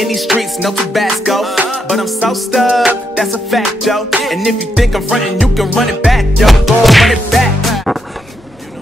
in these streets, no Tabasco. But I'm so stubbed, that's a fact, Joe. And if you think I'm frontin', you can run it back, yo. Go run it back.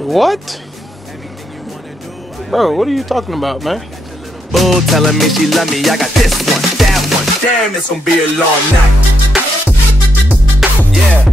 What? Bro, what are you talking about, man? Boo telling me she love me, I got this one, that one. Damn, it's gonna be a long night. Yeah.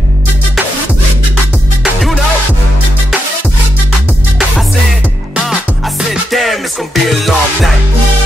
You know. I said, uh, I said, damn, it's gonna be a long night.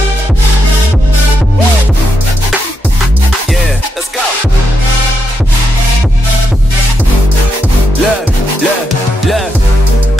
Let's go. Look, look, look.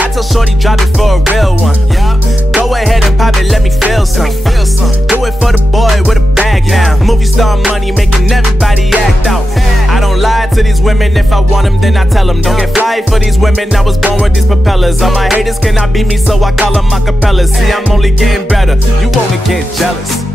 I told Shorty drop it for a real one. Yeah. Go ahead and pop it, let me feel some. feel some. Do it for the boy with a bag now. Movie star money making everybody act out. I don't lie to these women. If I want them, then I tell them. Don't get fly for these women. I was born with these propellers. All my haters cannot beat me, so I call them acapellas. See, I'm only getting better. You only get jealous.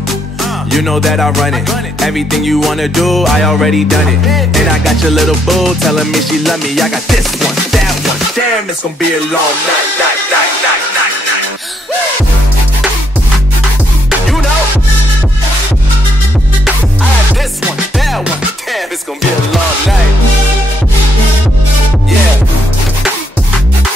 You know that I run it. Everything you wanna do, I already done it. And I got your little boo telling me she love me. I got this one, that one. Damn, it's gonna be a long night, night,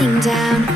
looking down.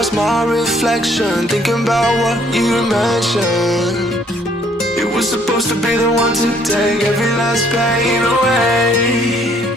lost my reflection Thinking about what you mentioned. You were supposed to be the one to take every last pain away.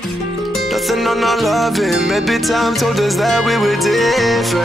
Nothing on our loving Maybe time told us that we were different.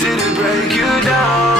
Did it break you down?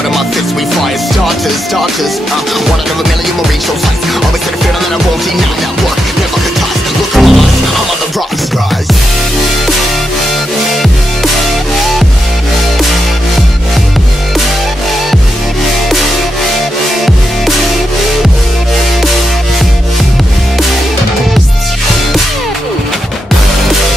out of my fist, we fire starters, starters uh, One out of a million will reach those heights. Always had a feeling that I won't deny that work Never could toss, look on the rocks, I'm on the rocks Rise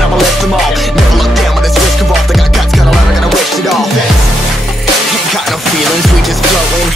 that I'ma lift them all. Never look down when this risk involved. They got guts, got a lot, I gotta wish it off. Ain't got no feelings, we just floating.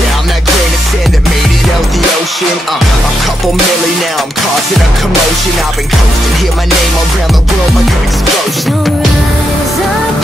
Yeah, I'm that grain of sand that made it out the ocean. Uh, a couple milli now, I'm causing a commotion. I've been coasting, hear my name around the world like an explosion. So rise up,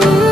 mm,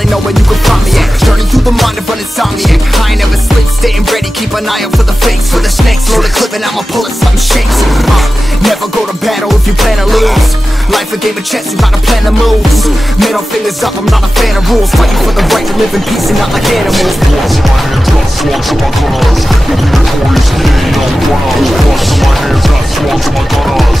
know where you can find me at. Journey through the mind of an insomniac I ain't never sleep, staying ready, keep an eye out for the fakes For the snakes, load the clip and I'ma pull it, something shakes. Uh, Never go to battle if you plan to lose. Life a game of chess, you gotta plan the moves Middle fingers up, I'm not a fan of rules. Fighting for the right to live in peace and not like animals. Swords in my hands, got swords in my gunners. You'll be notorious, you ain't no in my hands, got swords in my gunners?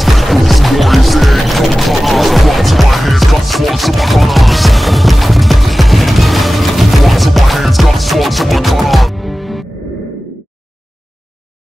You'll be warriors, they ain't no in my hands, got swords in my gunners wise, and my hands got slugs in my gun